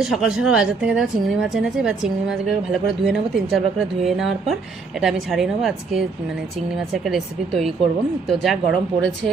সকাল সকাল বাজার থেকে দেখো চিংড়ি মাছ এনেছি বা চিংড়ি মাছগুলো ভালো করে ধুয়ে নেব, তিন চারবার করে ধুয়ে নেওয়ার পর এটা আমি ছাড়িয়ে নেব। আজকে মানে চিংড়ি মাছের একটা রেসিপি তৈরি করব। তো যা গরম পড়েছে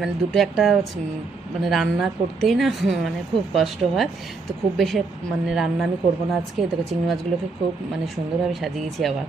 মানে দুটো একটা মানে রান্না করতেই না মানে খুব কষ্ট হয়। তো খুব বেশি মানে রান্না আমি করব না আজকে। দেখো চিংড়ি মাছগুলোকে খুব মানে সুন্দরভাবে সাজিয়েছি আবার।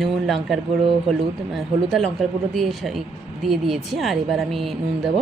নুন, লঙ্কার গুঁড়ো, হলুদ হলুদ আর লঙ্কার গুঁড়ো দিয়ে দিয়ে দিয়েছি। আর এবার আমি নুন দেবো।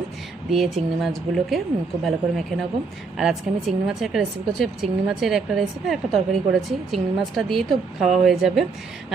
দিয়ে চিংড়ি মাছগুলোকে খুব ভালো করে মেখে নেব। আর আজকে আমি চিংড়ি মাছের একটা রেসিপি করছি। চিংড়ি মাছের একটা রেসিপি একটা তরকারি করেছি। চিংড়ি মাছটা দিয়েই তো খাওয়া হয়ে যাবে।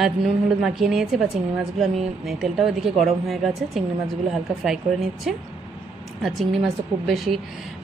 আর নুন, হলুদ মাখিয়ে নিয়েছি। বা চিংড়ি মাছগুলো আমি, তেলটাও এদিকে গরম হয়ে গেছে। চিংড়ি মাছগুলো হালকা ফ্রাই করে নিচ্ছি। আর চিংড়ি মাছ তো খুব বেশি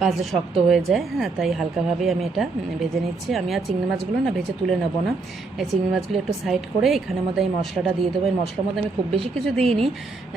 ভাজলে শক্ত হয়ে যায়। হ্যাঁ তাই হালকাভাবেই আমি এটা ভেজে নিচ্ছি। আমি আর চিংড়ি মাছগুলো না ভেজে তুলে নেব না। এই চিংড়ি মাছগুলো একটু সাইড করে এখানের মধ্যে এই মশলাটা দিয়ে দেবো। এই মশলার মধ্যে আমি খুব বেশি কিছু দিইনি।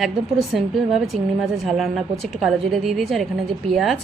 একদম পুরো সিম্পলভাবে চিংড়ি মাছের ঝাল রান্না করছি। একটু কালো জিরে দিয়ে দিয়েছি। আর এখানে যে পেঁয়াজ,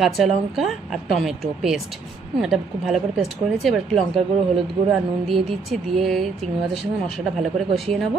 কাঁচা লঙ্কা আর টমেটো পেস্ট। এটা খুব ভালো করে পেস্ট করে নিয়েছি। এবার একটু লঙ্কার গুঁড়ো, হলুদ গুঁড়ো আর নুন দিয়ে দিচ্ছি। দিয়ে চিংড়ি মাছের সঙ্গে মশলাটা ভালো করে কষিয়ে নেব।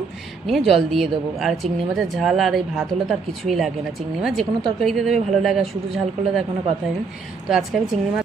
নিয়ে জল দিয়ে দেবো। আর চিংড়ি মাছের ঝাল আর এই ভাত হলে তো আর কিছুই লাগে না। চিংড়ি মাছ যে কোনো তরকারিতে দেবে ভালো লাগে, আর শুধু ঝাল করলে তো এখনও কথাই নেই। তো আজকে আমি চিংড়ি মাছ